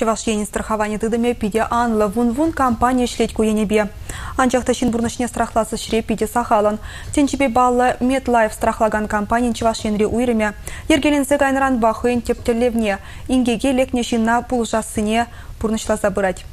Чеваш ени страхование тыдыме пиде анлы вун-вун компания шлеть куенебе. Анчахта шин бурнышне страхласы шре пиде сахалан. Тенчебе баллы MedLife страхлаган компания чеваш енре уйреме. Ергеленсе гайнран бахын тептелевне. Ингеге лекне шинна пулжасыне бурнышласа бырать.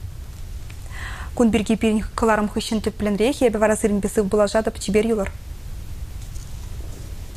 Кунберги пирин кыларым хыщын тепленре хебе варасырын бесых булажады птибер юлар.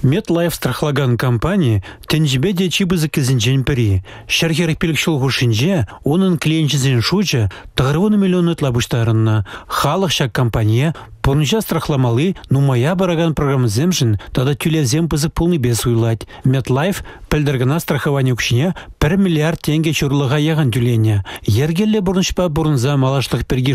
MetLife страхлаган компания тенжбеде чибызы кізінжен пірі. Шәрхер пілікшіл ғушынже, оның клиентчізен шуча, тағырвыны миллион ұтлабыштарынна. Халық шак компания Порныча страхламалы, ну моя бараган программа земшин, тада тюлезем пызык полный бес уйлать. MetLife пәлдергана страхование күшіне 1 миллиард тенге чурлыға яған тюлене. Ергелле бұрыншпа бұрынза малаштық перге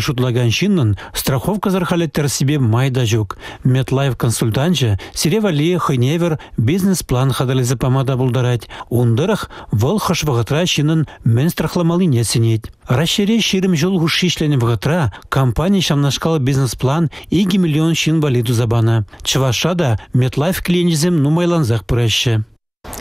шутлаган шиннын, страховка зархалеттер себе майда жүк. MetLife консультанчы, сиревали хыневер бизнес-план хадалызы помада бұлдарать. Ундырых вол хашвағытра шиннын мен страхламалы несенет. Рашере ширим жол хушишлене вғытра, компания шамнашкалы бизнес-план 2 миллион шин валиду забана. Чывашада Метлайф клиентизм нумайланзах пыраща.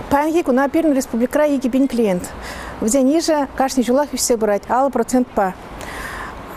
Панги куна пирн республикра иги бин клиент. Взе ниже кашни жулах все брать, ал процент па.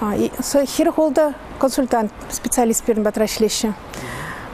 Хир холда консультант, специалист пирн батрашлеща.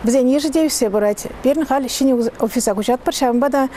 Взе ниже де все брать. Пирн хал шини офиса гужат паршам бада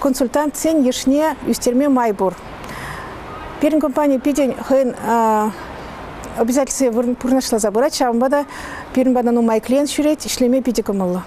консультант сен ешне юстерме майбур. Пирн компания пиден хэн обязательство пурнашла забырать, шамбада пирнбада ну май клиент шурет, ишлеме пидикамалла.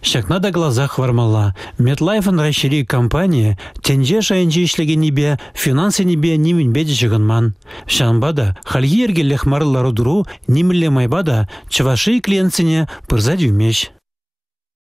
Шакна да глазах вармала. Метлайфын райшири компания тенже шайынчы ишлеген небе, финансы небе нимін беде жығынман. Шамбада хальги ергеллех марыллары дуру, нимілле майбада чываши клиентсіне пырза дюмеш.